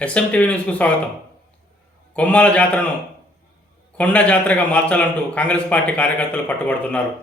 ఎస్ఎంటీవీ న్యూస్కు స్వాగతం. కొమ్మాల జాతరను కొండ జాతరగా మార్చాలంటూ కాంగ్రెస్ పార్టీ కార్యకర్తలు పట్టుబడుతున్నారు.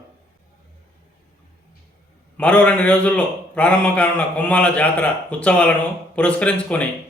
మరో రెండు రోజుల్లో ప్రారంభం కానున్న కొమ్మాల జాతర ఉత్సవాలను పురస్కరించుకొని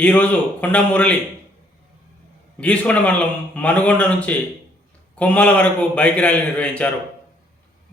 ఈరోజు కొండ మురళి గీసుకొండ మండలం మనుగొండ నుంచి కొమ్మాల వరకు బైక్ ర్యాలీ నిర్వహించారు.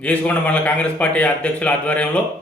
గీసుకొండ మండల కాంగ్రెస్ పార్టీ అధ్యక్షుల ఆధ్వర్యంలో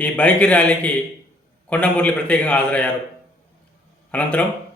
ఈ బైక్ ర్యాలీకి కొండమురళి ప్రత్యేకంగా హాజరయ్యారు. అనంతరం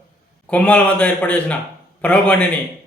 కొమ్మాల వద్ద ఏర్పాటు చేసిన ప్రభబండిని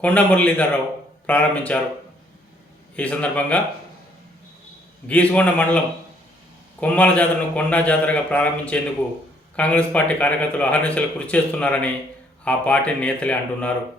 కొండ మురళీధరరావు ప్రారంభించారు. ఈ సందర్భంగా గీసుకొండ మండలం కొమ్మాల జాతరను కొండ జాతరగా ప్రారంభించేందుకు కాంగ్రెస్ పార్టీ కార్యకర్తలు అహర్నిశలు కృషి చేస్తున్నారని ఆ పార్టీ నేతలే అంటున్నారు.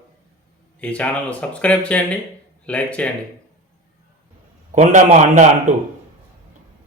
ఈ ఛానల్ను సబ్స్క్రైబ్ చేయండి లైక్ చేయండి. కొండ మా అండ అంటూ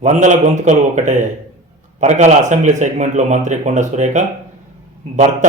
వందల గొంతుకలు ఒకటే పరకాల అసెంబ్లీ సెగ్మెంట్లో మంత్రి కొండ సురేఖ భర్త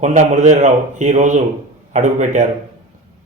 కొండ మురళీరావు ఈరోజు అడుగుపెట్టారు.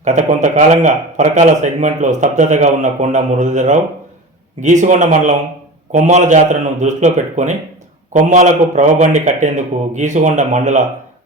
గత కొంతకాలంగా పరకాల సెగ్మెంట్లో స్తబ్దతగా ఉన్న కొండ మురళీధరరావు గీసుకొండ మండలం కొమ్మాల జాతరను దృష్టిలో పెట్టుకొని కొమ్మాలకు ప్రభబండి కట్టేందుకు గీసుకొండ మండల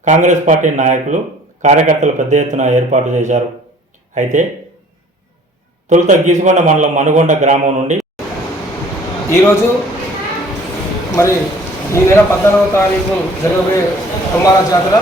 కాంగ్రెస్ పార్టీ నాయకులు కార్యకర్తలు పెద్ద ఎత్తున ఏర్పాటు చేశారు. అయితే తొలుత గీసుకొండ మండలం మనుగొండ గ్రామం నుండి ఈరోజు మరి ఈ నెల పద్నాలుగవ తారీఖు జరగబోయే కుమార జాతర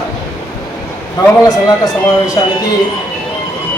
రామల సన్నాహక సమావేశానికి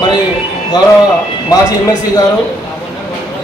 మరి గౌరవ మాజీ ఎమ్మెల్సీ గారు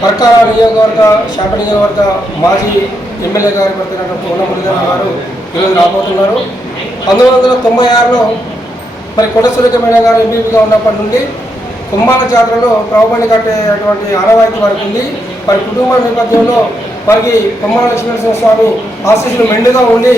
పర్కార నియోజకవర్గ శాప నియోజకవర్గ మాజీ ఎమ్మెల్యే గారి భర్త పూర్ణ మురళీధర గారు ఈరోజు రాబోతున్నారు. పంతొమ్మిది వందల తొంభై ఆరులో మరి కొండ గారు ఎంపీగా ఉన్నప్పటి నుండి కుంభాల జాతరలో ప్రభుత్వాన్ని కట్టేటువంటి ఆనవాయితీ వారికి ఉంది. మరి కుటుంబ నేపథ్యంలో వారికి కొమ్మాల లక్ష్మీనరసింహ స్వామి ఆశీస్సులు మెండుగా ఉండి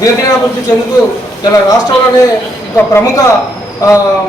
దీర్ఘాభివృద్ధి చెందుతూ ఇలా రాష్ట్రంలోనే ఒక ప్రముఖ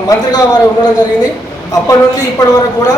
మంత్రిగా వారు ఉండడం జరిగింది. అప్పటి నుండి ఇప్పటి వరకు కూడా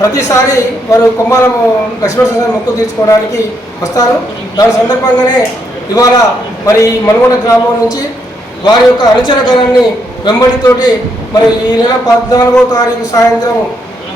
ప్రతిసారి వారు కొమ్మాల లక్ష్మీనరసింహ మొక్కు తీర్చుకోవడానికి వస్తారు. దాని సందర్భంగానే ఇవాళ మరి ఈ మనుగొండ గ్రామం నుంచి వారి యొక్క అనుచర గణాన్ని వెంబడితోటి మరి ఈ నెల పద్నాలుగో తారీఖు సాయంత్రం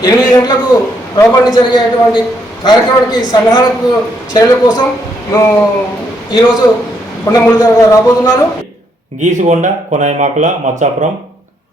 ఎనిమిది గంటలకు రోబడి జరిగేటువంటి కార్యక్రమానికి సన్నాహనకు చర్యల కోసం మేము ఈరోజు కొండ మురళీధర్ గారు రాబోతున్నారు. గీసిగొండ కొనాయిమాకుల మచ్చాపురం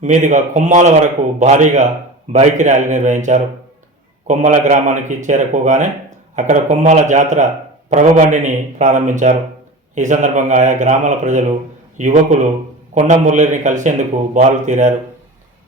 మీదుగా కొమ్మాల వరకు భారీగా బైక్ ర్యాలీ నిర్వహించారు. కొమ్మల గ్రామానికి చేరుకోగానే అక్కడ కొమ్మాల జాతర ప్రభబండిని ప్రారంభించారు. ఈ సందర్భంగా ఆయా గ్రామాల ప్రజలు యువకులు కొండ మురళిని కలిసేందుకు బారులు తీరారు.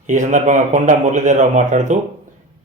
ఈ సందర్భంగా కొండ మురళీధరరావు మాట్లాడుతూ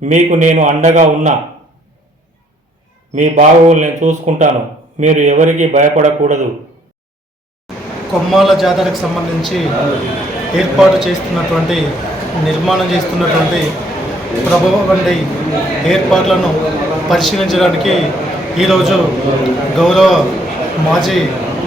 మీకు నేను అండగా ఉన్నా మీ బాగోగులు నేను చూసుకుంటాను. మీరు ఎవరికీ భయపడకూడదు. కొమ్మాల జాతరకు సంబంధించి ఏర్పాటు చేస్తున్నటువంటి నిర్మాణం చేస్తున్నటువంటి ప్రభవ వంటి ఏర్పాట్లను పరిశీలించడానికి ఈరోజు గౌరవ మాజీ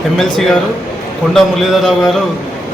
ఎమ్మెల్సీ గారు కొండ మురళీధరరావు గారు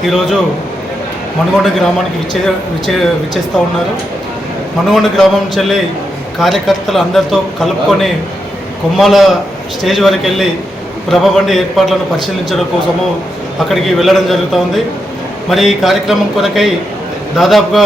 ఈరోజు మనుగొండ గ్రామానికి విచ్చే విచ్చే విచ్చేస్తూ ఉన్నారు. మనుగొండ గ్రామం చెల్లి వెళ్ళి కార్యకర్తలు అందరితో కలుపుకొని కొమ్మాల స్టేజ్ వరకు వెళ్ళి ప్రభబండి ఏర్పాట్లను పరిశీలించడం కోసము అక్కడికి వెళ్ళడం జరుగుతోంది. మరి ఈ కార్యక్రమం కొరకై దాదాపుగా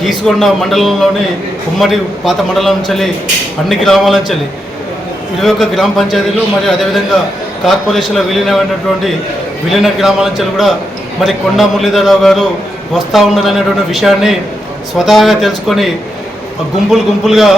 తీసుకున్న మండలంలోని ఉమ్మడి పాత మండలం నుంచి అన్ని గ్రామాల నుంచి ఇరవై ఒక్క గ్రామ పంచాయతీలు మరియు అదేవిధంగా కార్పొరేషన్లో విలీనమైనటువంటి విలీన గ్రామాల నుంచి కూడా మరి కొండ మురళీధరరావు గారు వస్తూ ఉన్నారనేటువంటి విషయాన్ని స్వతహాగా తెలుసుకొని గుంపులు గుంపులుగా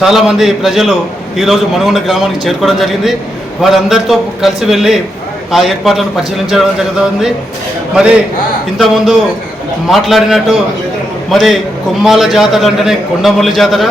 చాలామంది ప్రజలు ఈరోజు మనుగొండ గ్రామానికి చేరుకోవడం జరిగింది. వారందరితో కలిసి వెళ్ళి ఆ ఏర్పాట్లను పరిశీలించడం జరుగుతుంది. మరి ఇంతకుముందు మాట్లాడినట్టు మరి కొమ్మాల జాతర అంటేనే కొండమురళి జాతర.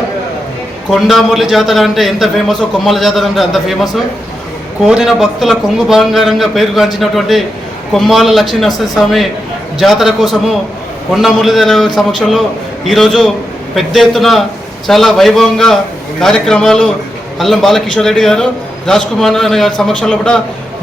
కొండమురళి జాతర అంటే ఎంత ఫేమస్ కొమ్మాల జాతర అంటే అంత ఫేమస్. కోరిన భక్తుల కొంగు బంగారంగా పేరుగాంచినటువంటి కొమ్మాల లక్ష్మీనరసింహ స్వామి జాతర కోసము కొండ సమక్షంలో ఈరోజు పెద్ద ఎత్తున చాలా వైభవంగా కార్యక్రమాలు అల్లం బాలకిషోర్ రెడ్డి గారు రాజ్ కుమార్ గారి సమక్షంలో కూడా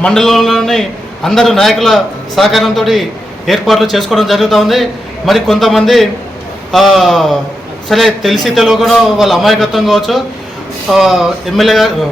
మండలంలోని అందరూ నాయకుల సహకారంతో ఏర్పాట్లు చేసుకోవడం జరుగుతూ ఉంది. మరి కొంతమంది సరే తెలిసి తెలియకుండా వాళ్ళ అమాయకత్వం కావచ్చు. ఎమ్మెల్యే గారు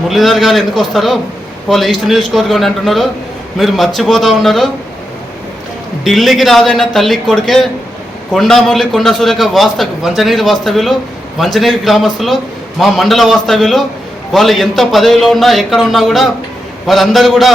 మురళీధర్ గారు ఎందుకు వస్తారో? వాళ్ళు ఈస్ట్ నియోజకవర్గం అంటున్నారు. మీరు మర్చిపోతూ ఉన్నారు. ఢిల్లీకి రాదైన తల్లి కొడుకే కొండా మురళి కొండ సూర్యక వాస్త వంచనీరు వాస్తవ్యులు మంచినీరు గ్రామస్తులు మా మండల వాస్తవ్యులు వాళ్ళు ఎంత పదవిలో ఉన్నా ఎక్కడ ఉన్నా కూడా వాళ్ళందరూ కూడా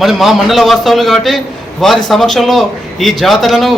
మరి మా మండల వాస్తవులు కాబట్టి వారి సమక్షంలో ఈ జాతరను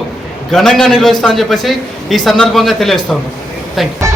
ఘనంగా నిర్వహిస్తా అని చెప్పేసి ఈ సందర్భంగా తెలియజేస్తాము. థ్యాంక్ యూ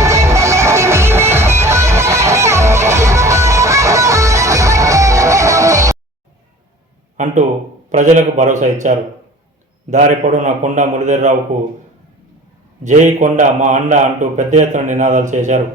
అంటూ ప్రజలకు భరోసా ఇచ్చారు. దారి పొడవున కొండ మురళీధరరావుకు జై కొండ మా అండ అంటూ పెద్ద ఎత్తున నినాదాలు చేశారు.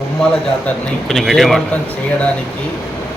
బొమ్మల జాతరని విజయవంతం చేయడానికి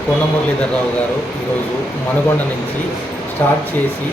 కొండ మురళీధరరావు గారు ఈరోజు మనగొండ నుంచి స్టార్ట్ చేసి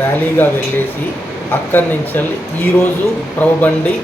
ర్యాలీగా వెళ్ళేసి అక్కడి నుంచి ఈరోజు ప్రభుబండి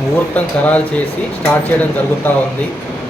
ముహూర్తం ఖరారు చేసి స్టార్ట్ చేయడం జరుగుతూ ఉంది.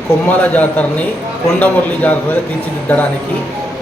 కొమ్మల జాతరని కొండ మురళి జాతరగా తీర్చిదిద్దడానికి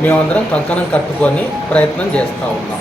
మేమందరం కంకణం కట్టుకొని ప్రయత్నం చేస్తూ ఉన్నాం.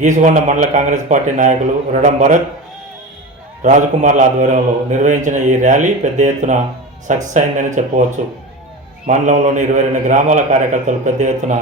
గీసుగొండ మండల కాంగ్రెస్ పార్టీ నాయకులు రడం భరత్ రాజకుమార్ల ఆధ్వర్యంలో నిర్వహించిన ఈ ర్యాలీ పెద్ద ఎత్తున సక్సెస్ అయిందని చెప్పవచ్చు. మండలంలోని ఇరవై రెండు గ్రామాల కార్యకర్తలు పెద్ద ఎత్తున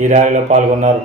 ఈ ర్యాలీలో పాల్గొన్నారు.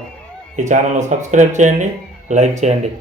ఈ ఛానల్ను సబ్స్క్రైబ్ చేయండి లైక్ చేయండి.